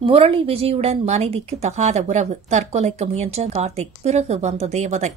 முரளி விஜயுடன் மனைவிக்கு தகாத உறவு தற்கொலைக்கு முயன்ற கார்த்திக் பிறகு வந்த தேவதை.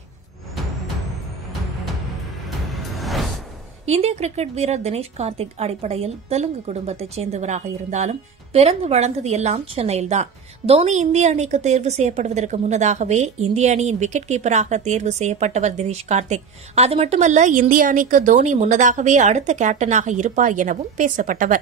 இந்திய கிரிக்கெட் வீரர் தினேஷ் கார்த்திக் அடிப்படையில் தெலுங்கு குடும்பத்தைச் சேர்ந்தவராக இருந்தாலும் பிறந்து வளர்ந்தது எல்லாம் சென்னையில்தான். தோனி இந்திய அணிக்கு தேர்வு செய்யப்படுவதற்கு முன்னதாகவே இந்திய அணியின் விக்கெட் கீப்பராக தேர்வு செய்யப்பட்டவர் தினேஷ் கார்த்திக். அது மட்டுமல்ல இந்திய அணிக்கு தோனி முன்னதாகவே அடுத்த கேப்டனாக இருப்பார் எனவும் பேசப்பட்டவர்.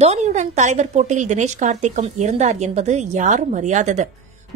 தோனியுடன் தலைவர் போட்டியில் தினேஷ் கார்த்திக்கும் இருந்தார் என்பது யாரும் அறியாதது.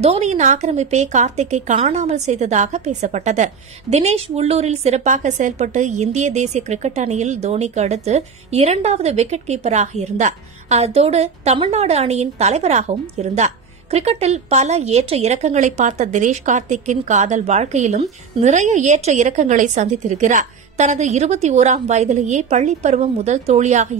தோனியின் ஆக்கிரமிப்பே கார்த்திக்கை காணாமல் செய்ததாக பேசப்பட்டது. தினேஷ் உள்ளூரில் சிறப்பாக செயல்பட்டு இந்திய தேசிய கிரிக்கெட் அணியில் தோனிக்கு அடுத்து இரண்டாவது விக்கெட் கீப்பராக இருந்தார். அதோடு தமிழ்நாடு அணியின் தலைவராகவும் இருந்தார். கிரிக்கெட்டில் பல ஏற்ற இறக்கங்களை பார்த்த தினேஷ் கார்த்திக்கின் காதல் வாழ்க்கையிலும் நிறைய ஏற்ற இறக்கங்களை சந்தித்திருக்கிறார். தனது இருபத்தி ஓராம் வயதிலேயே பள்ளிப்பருவம் முதல் தோழியாக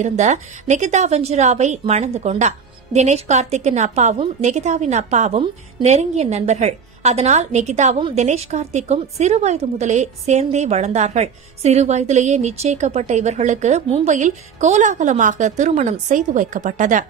இருந்த நிகிதா வெஞ்சுராவை மணந்து கொண்டார். தினேஷ் கார்த்திக்கின் அப்பாவும் நிகிதாவின் அப்பாவும் நெருங்கிய நண்பர்கள். அதனால் நிகிதாவும் தினேஷ் கார்த்திக்கும் சிறுவயது முதலே சேர்ந்தே வளர்ந்தார்கள். சிறுவயதிலேயே நிச்சயிக்கப்பட்ட இவர்களுக்கு மும்பையில் கோலாகலமாக திருமணம் செய்து வைக்கப்பட்டது.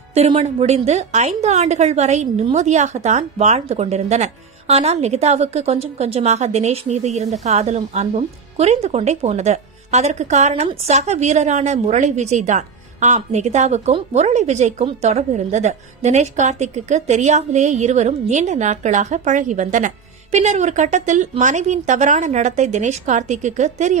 திருமணம் முடிந்து ஐந்து ஆண்டுகள் வரை நிம்மதியாகத்தான் வாழ்ந்து கொண்டிருந்தனர். ஆனால் நிகிதாவுக்கு கொஞ்சம் கொஞ்சமாக தினேஷ் மீது இருந்த காதலும் அன்பும் குறைந்து கொண்டே போனது. அதற்கு காரணம் சக வீரரான முரளி விஜய் தான். ஆம் நிகிதாவுக்கும் முரளி விஜய்க்கும் தொடர்பு இருந்தது. தினேஷ் கார்த்திக்கு தெரியாமலேயே இருவரும் நீண்ட நாட்களாக பழகி வந்தனர் பின்னர் ஒரு கட்டத்தில் மனைவியின் தவறான நடத்தை தினேஷ் கார்த்திக்கு தெரிய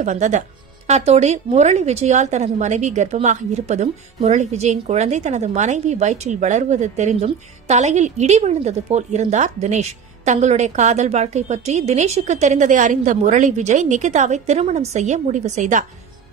வந்தது. அத்தோடு முரளி விஜயால் தனது மனைவி கர்ப்பமாக இருப்பதும் முரளி விஜயின் குழந்தை தனது மனைவி வயிற்றில் வளருவது தெரிந்தும் தலையில் இடி விழுந்தது போல் இருந்தார் தினேஷ். தங்களுடைய காதல் வாழ்க்கை பற்றி தினேஷுக்கு தெரிந்ததை அறிந்த முரளி விஜய் நிகிதாவை திருமணம் செய்ய முடிவு செய்தார்.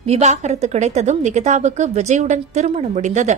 விவாகரத்து கிடைத்ததும் நிகிதாவுக்கு விஜயுடன் திருமணம் முடிந்தது.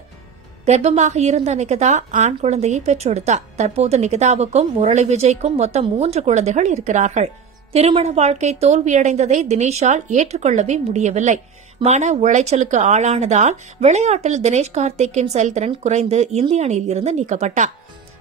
கர்ப்பமாக இருந்த நிகிதா ஆண் குழந்தையை பெற்றெடுத்தார். தற்போது நிகிதாவுக்கும் முரளி விஜய்க்கும் மொத்தம் மூன்று குழந்தைகள் இருக்கிறார்கள். திருமண வாழ்க்கை தோல்வியடைந்ததை தினேஷால் ஏற்றுக்கொள்ளவே முடியவில்லை. மன உளைச்சலுக்கு ஆளானதால் விளையாட்டில் தினேஷ் கார்த்திக்கின் செயல்திறன் குறைந்து இந்திய அணியில் இருந்து நீக்கப்பட்டார்.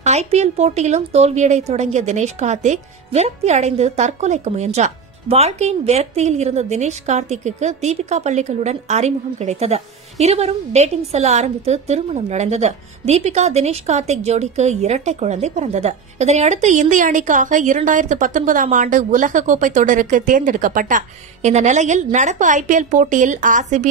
ஐபிஎல் போட்டியிலும் தோல்வியடை தொடங்கிய தினேஷ் கார்த்திக் விரக்தி அடைந்து தற்கொலைக்கு முயன்றார். வாழ்க்கையின் விரக்தியில் இருந்த தினேஷ் கார்த்திக்கு தீபிகா பள்ளிகளுடன் அறிமுகம் கிடைத்தது. இருவரும் டேட்டிங் செல்ல ஆரம்பித்து திருமணம் நடந்தது. தீபிகா தினேஷ் கார்த்திக் ஜோடிக்கு இரட்டை குழந்தை பிறந்தது. இதனையடுத்து இந்திய அணிக்காக இரண்டாயிரத்து பத்தொன்பதாம் ஆண்டு உலகக்கோப்பை தொடருக்கு தேர்ந்தெடுக்கப்பட்டார். இந்த நிலையில் நடப்பு ஐபிஎல் போட்டியில் ஆர்சிபி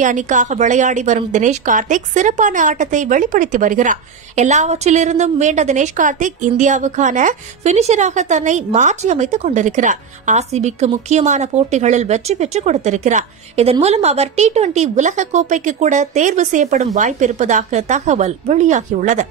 அணிக்காக விளையாடி வரும் தினேஷ் கார்த்திக் சிறப்பான ஆட்டத்தை வெளிப்படுத்தி வருகிறார். எல்லாவற்றிலிருந்தும் மீண்ட தினேஷ் கார்த்திக் இந்தியாவுக்கான பினிஷராக தன்னை மாற்றியமைத்துக் கொண்டிருக்கிறார். ஆர்சிபிக்கு முக்கியமான போட்டிகளில் வெற்றி பெற்றுக் கொடுத்திருக்கிறார். இதன் மூலம் அவர் டி டுவெண்டி உலக கோப்பைக்கு கூட தேர்வு செய்யப்படும் வாய்ப்பு இருப்பதாக தகவல் வெளியாகியுள்ளது.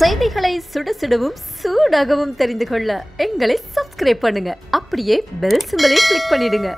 செய்திகளை சுடுசுடவும் சூடாகவும் தெரிந்து கொள்ள எங்களை சப்ஸ்கிரைப் பண்ணுங்க. அப்படியே பெல் சிம்பலை கிளிக் பண்ணிடுங்க.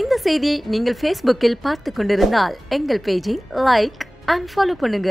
இந்த செய்தியை நீங்கள் ஃபேஸ்புக்கில் பார்த்து கொண்டிருந்தால் எங்கள் பேஜை லைக் அண்ட் ஃபாலோ பண்ணுங்க.